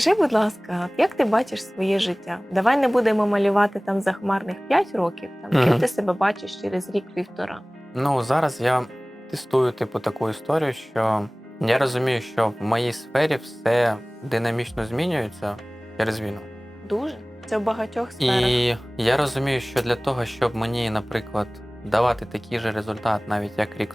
Скажи, будь ласка, як ти бачиш своє життя? Давай не будемо малювати там захмарних 5 років. Там ким Мгм. ти себе бачиш через рік-півтора? Ну, зараз я тестую, типу, таку історію, що я розумію, що в моїй сфері все динамічно змінюється через війну. Дуже це в багатьох сферах. І я розумію, що для того, щоб мені, наприклад, давати такий же результат, навіть як рік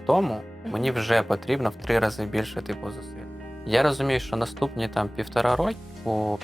тому, мені вже потрібно в три рази більше типу зусиль. Я розумію, що наступні там півтора роки,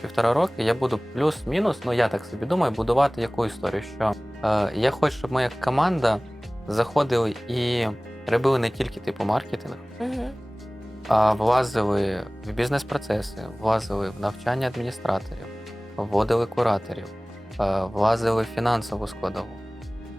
півтора роки я буду плюс-мінус, ну я так собі думаю, будувати яку історію, що е, я хочу, щоб моя команда заходила і робили не тільки типу маркетинг, Угу. а влазили в бізнес-процеси, влазили в навчання адміністраторів, вводили кураторів, е, влазили в фінансову складову,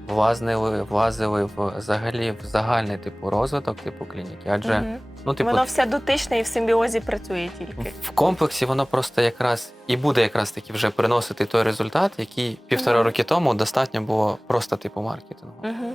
влазили, влазили в взагалі в загальний типу розвиток типу клініки. Адже угу. ну, типу, Воно все дотичне і в симбіозі працює тільки. в комплексі воно просто якраз і буде якраз таки вже приносити той результат, який півтора угу. роки тому достатньо було просто типу маркетингу. Угу.